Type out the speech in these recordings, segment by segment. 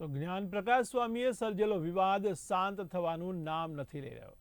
તો જ્ઞાન પ્રકાશ સ્વામીએ સર્જેલો વિવાદ શાંત થવાનું નામ નથી લઈ રહ્યો.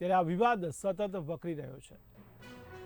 ત્યારે આ વિવાદ સતત વકરી રહ્યો છે.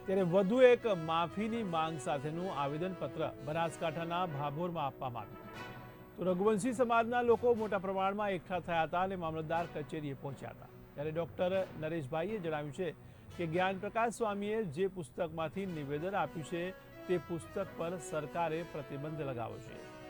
ત્યારે વધુ એક માફીની માંગ સાથેનું આવેદનપત્ર બનાસકાંઠાના ભાભોરમાં આપવામાં આવ્યું. તો રઘુવંશી સમાજના લોકો મોટા પ્રમાણમાં એકઠા થયા હતા અને મામલતદાર કચેરીએ પહોંચ્યા હતા. ત્યારે ડૉક્ટર નરેશભાઈએ જણાવ્યું છે કે જ્ઞાનપ્રકાશ સ્વામીએ જે પુસ્તકમાંથી નિવેદન આપ્યું છે તે પુસ્તક પર સરકારે પ્રતિબંધ લગાવવો જોઈએ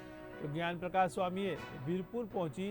તો જ્ઞાન પ્રકાશ સ્વામીએ વીરપુર પહોંચી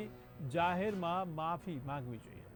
જાહેરમાં માફી માંગવી જોઈએ.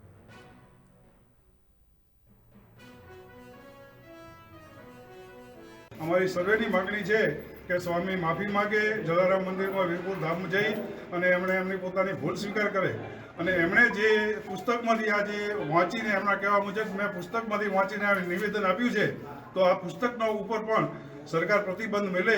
અમારી સર્વેની માગણી છે કે સ્વામી માફી માગે, જલારામ મંદિરમાં વીરપુર ધામ જઈ અને એમણે એમની પોતાની ભૂલ સ્વીકાર કરે. અને એમણે જે પુસ્તકમાંથી આ જે વાંચીને એમના કહેવા મુજબ મેં પુસ્તકમાંથી વાંચીને નિવેદન આપ્યું છે, તો આ પુસ્તકના ઉપર પણ સરકાર પ્રતિબંધ મેળે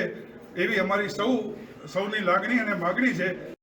એવી અમારી સૌ સૌની લાગણી અને માગણી છે